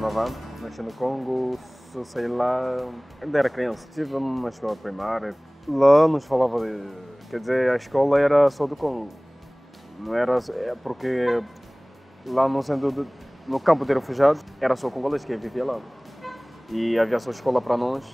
tenho 19 anos, nasci no Congo, sei lá, ainda era criança. Estive numa escola primária, lá nos falava de. Quer dizer, a escola era só do Congo. Não era. É porque lá no centro de, no campo de refugiados era só congolês que vivia lá. E havia só escola para nós,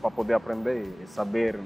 para poder aprender e saber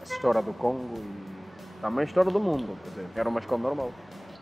a história do Congo e também a história do mundo. Quer dizer, era uma escola normal.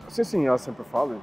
Sim, sim, há sempre falhas.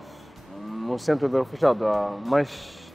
No centro de refugiados mas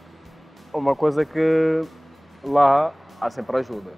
uma coisa que lá há sempre ajuda.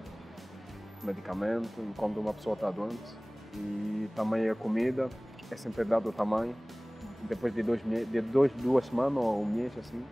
Medicamento, quando uma pessoa está doente. E também a comida é sempre dado também. Depois de, dois, de dois, duas semanas ou um mês, assim.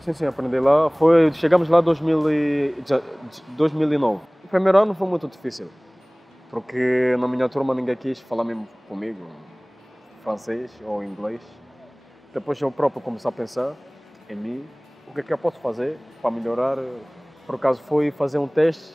Sim, sim, aprendi lá. Foi, chegamos lá em 2009. O primeiro ano foi muito difícil. Porque na minha turma ninguém quis falar mesmo comigo, francês ou inglês. Depois eu próprio comecei a pensar em mim o que é que eu posso fazer para melhorar. Por acaso fui fazer um teste,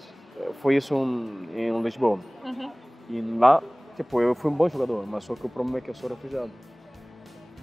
foi isso em Lisboa. Uhum. E lá, tipo, eu fui um bom jogador, mas só que o problema é que eu sou refugiado.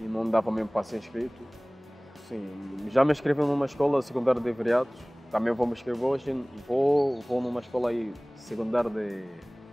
E não dava mesmo para ser inscrito. Sim, já me inscrevi numa escola secundária de vereados. Também vou me inscrever hoje. Vou, vou numa escola aí secundária de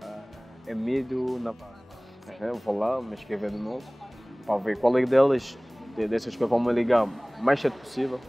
uh, Emílio Navarro. Uhum, vou lá me inscrever de novo para ver qual é delas, dessas que vão me ligar o mais cedo possível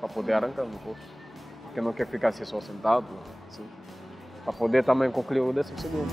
para poder arrancar no curso. Porque não quer ficar assim só sentado, assim, para poder também concluir o décimo segundo.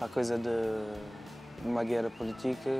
a coisa de uma guerra política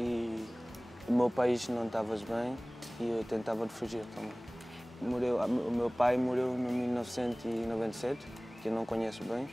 e o meu país não estava bem e eu tentava fugir também. Morreu, o meu pai morreu em 1997, que eu não conheço bem.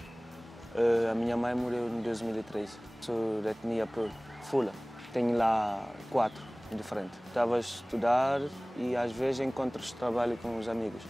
Eh, a minha mãe morreu em 2003. Sou da etnia Fula. Tenho lá quatro diferentes. Estava a estudar e às vezes encontro trabalho com os amigos.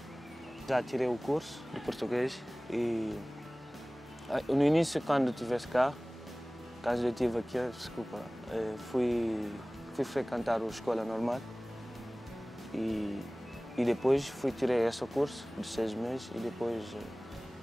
Já tirei o curso de português e eh, no início, quando estivesse cá, caso eu estive aqui, desculpa, eh, fui, fui frequentar a escola normal e, e depois fui tirar esse curso de seis meses e depois eh,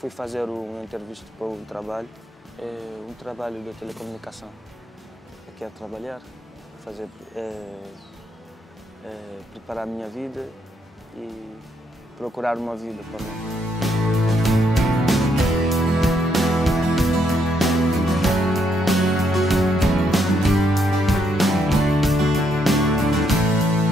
fui fazer uma entrevista para um trabalho, eh, um trabalho de telecomunicação. Aqui a trabalhar, fazer, é, é, preparar a minha vida e procurar uma vida para mim.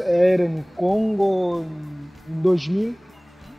Era no Congo, em 2000,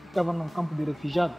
estava num campo de refugiados.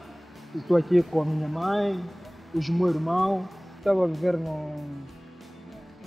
Estou aqui com a minha mãe, os meus irmãos, estava a viver no,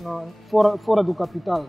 no, fora, fora do capital.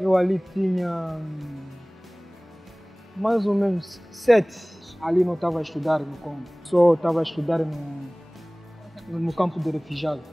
Eu ali tinha mais ou menos sete. Ali não estava a estudar no Congo, só estava a estudar no, no campo de refugiados.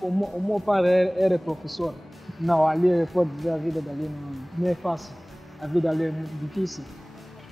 O, o meu pai era, era professor. Não, ali pode dizer a vida dali não, não é fácil a vida ali é muito difícil.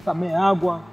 Também água,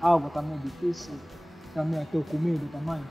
água também é difícil. Também até o comida também,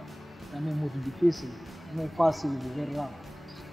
também é muito difícil. Não é fácil viver lá.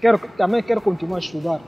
Quero, também quero continuar a estudar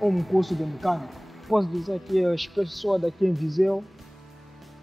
um curso de mecânica. Posso dizer que as pessoas daqui em Viseu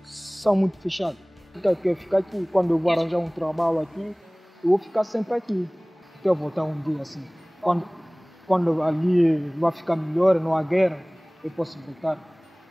são muito fechadas. Então, eu quero ficar aqui. Quando eu vou arranjar um trabalho aqui, eu vou ficar sempre aqui. Até eu voltar um dia assim. Quando, quando ali vai ficar melhor, não há guerra, eu posso voltar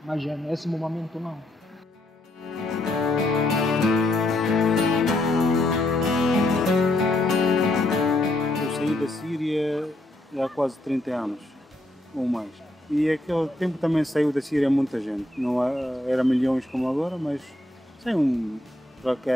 mas nesse momento não. Eu saí da Síria há quase 30 anos, ou mais. E aquele tempo também saiu da Síria muita gente. Não era milhões como agora, mas saiu um, para cá,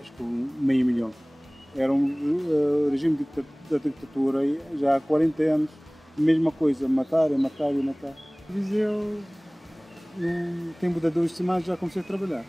acho que meio milhão. Era um uh, regime da ditadura já há 40 anos. Mesma coisa, matar, matar e matar. Viseu no tempo de duas semanas já comecei a trabalhar.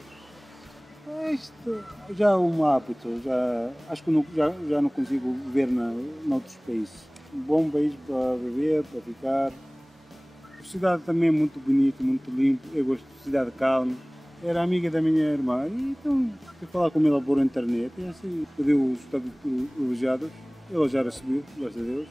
Isto já é um hábito, já, acho que não, já, já não consigo viver na, noutros países. Um bom país para viver, para ficar. A cidade também é muito bonita, muito limpa, eu gosto de cidade calma. Era amiga da minha irmã, e então fui falar com ela por internet, e assim pediu os estados elogiados Ele já recebiu, graças a Deus.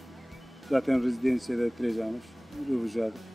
Já tem residência de três anos, refugiado.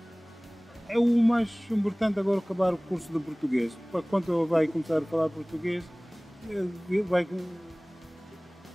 É o mais importante agora acabar o curso de português. Quando vai começar a falar português, vai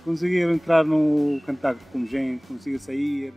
conseguir entrar no contato com gente, conseguir sair.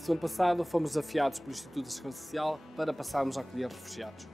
Início do ano passado, fomos desafiados pelo Instituto de Segurança Social para passarmos a acolher refugiados.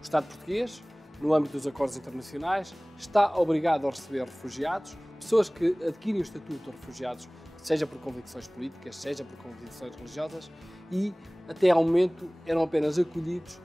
O Estado português, no âmbito dos acordos internacionais, está obrigado a receber refugiados, pessoas que adquirem o estatuto de refugiados, seja por convicções políticas, seja por convicções religiosas, e até ao momento eram apenas acolhidos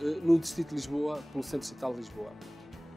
eh, no Distrito de Lisboa, pelo Centro Cital de Lisboa.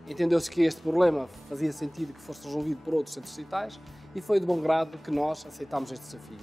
Entendeu-se que este problema fazia sentido que fosse resolvido por outros centros citais e foi de bom grado que nós aceitámos este desafio.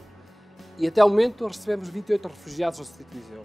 E até ao momento recebemos 28 refugiados ao Distrito de Viseu.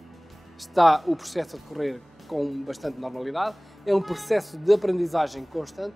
Está o processo a decorrer com bastante normalidade, é um processo de aprendizagem constante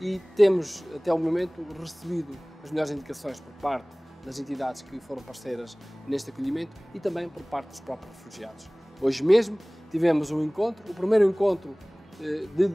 e temos até ao momento recebido as melhores indicações por parte das entidades que foram parceiras neste acolhimento e também por parte dos próprios refugiados. Hoje mesmo tivemos um encontro, o primeiro encontro eh, de,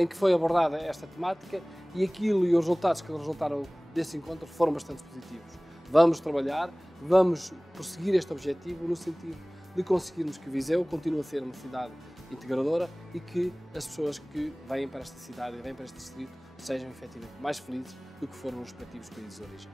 em que foi abordada esta temática e aquilo e os resultados que resultaram desse encontro foram bastante positivos. Vamos trabalhar, vamos prosseguir este objetivo no sentido de conseguirmos que Viseu continue a ser uma cidade integradora e que as pessoas que vêm para esta cidade e vêm para este distrito sejam efetivamente mais felizes do que foram nos respectivos países de origem.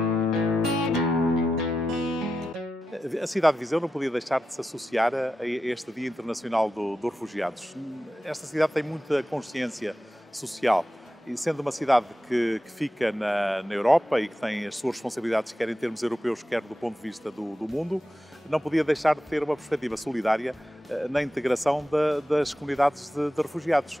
A cidade de Viseu não podia deixar de se associar a este Dia Internacional dos do Refugiados. Esta cidade tem muita consciência social. E sendo uma cidade que, que fica na, na, Europa e que tem as suas responsabilidades, quer em termos europeus, quer do ponto de vista do, do mundo, não podia deixar de ter uma perspectiva solidária eh, na integração da, das comunidades de, de refugiados.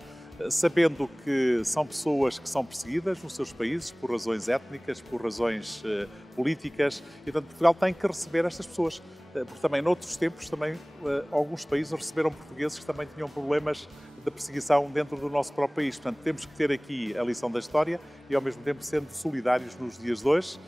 Sabendo que são pessoas que são perseguidas nos seus países por razões étnicas, por razões uh, políticas, e portanto Portugal tem que receber estas pessoas, porque também noutros tempos também uh, alguns países receberam portugueses que também tinham problemas de perseguição dentro do nosso próprio país. Portanto, temos que ter aqui a lição da história e ao mesmo tempo sendo solidários nos dias de hoje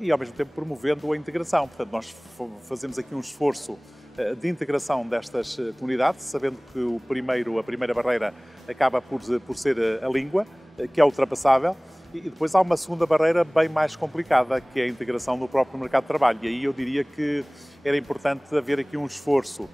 e ao mesmo tempo promovendo a integração. Portanto, nós fazemos aqui um esforço eh, de integração destas eh, comunidades, sabendo que o primeiro, a primeira barreira acaba por, por ser a língua, eh, que é ultrapassável, e depois há uma segunda barreira bem mais complicada, que é a integração no próprio mercado de trabalho. E aí eu diria que era importante haver aqui um esforço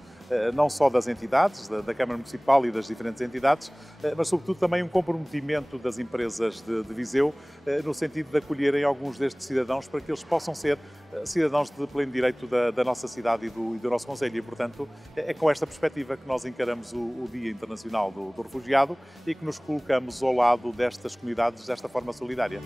não só das entidades, da, Câmara Municipal e das diferentes entidades, eh, mas sobretudo também um comprometimento das empresas de, de Viseu eh, no sentido de acolherem alguns destes cidadãos para que eles possam ser cidadãos de pleno direito da, da nossa cidade e do, e do, nosso Conselho. E, portanto, é, é com esta perspectiva que nós encaramos o, o Dia Internacional do, do Refugiado e que nos colocamos ao lado destas comunidades desta forma solidária.